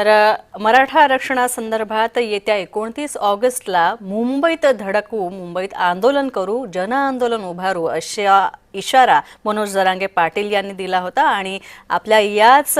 तर मराठा आरक्षणासंदर्भात येत्या एकोणतीस ऑगस्टला मुंबईत धडकू मुंबईत आंदोलन करू जन आंदोलन उभारू अशा इशारा मनोज जरांगे पाटील यांनी दिला होता आणि आपल्या याच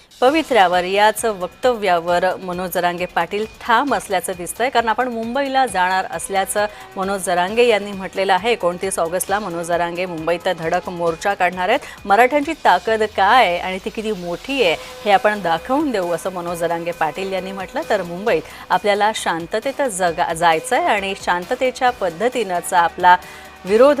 पवित्र्यावर याच वक्तव्यावर मनोज जरांगे पाटील ठाम असल्याचं दिसतंय. कारण आपण मुंबईला जाणार असल्याचं मनोज जरांगे यांनी म्हटलेलं आहे. एकोणतीस ऑगस्टला मनोज जरांगे मुंबईत धडक मोर्चा काढणार आहेत. मराठ्यांची ताकद काय आहे आणि ती किती मोठी आहे हे आपण दाखवून देऊ असं मनोज जरांगे पाटील यांनी म्हटलं. तर मुंबईत आपल्याला शांततेत जगा जायचं आहे आणि शांततेच्या पद्धतीनंच आपला विरोध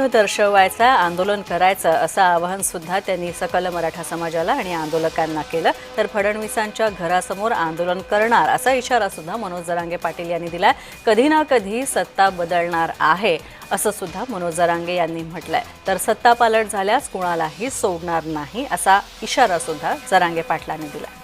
दर्शवायचा आंदोलन करायचं असं आवाहन सुद्धा त्यांनी सकल मराठा समाजाला आणि आंदोलकांना केलं. तर फडणवीसांच्या घरासमोर आंदोलन करणार असा इशारा सुद्धा मनोज जरांगे पाटील यांनी दिला कधी ना कधी सत्ता बदलणार आहे असं सुद्धा मनोज जरांगे यांनी म्हटलंय. तर सत्ता पालट झाल्यास कुणालाही सोडणार नाही असा इशारा सुद्धा जरांगे पाटलांनी दिला